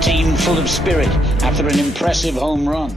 team full of spirit after an impressive home run.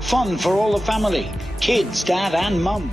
Fun for all the family, kids, dad and mum.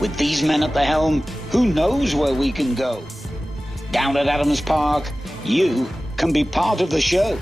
With these men at the helm, who knows where we can go? Down at Adams Park, you can be part of the show.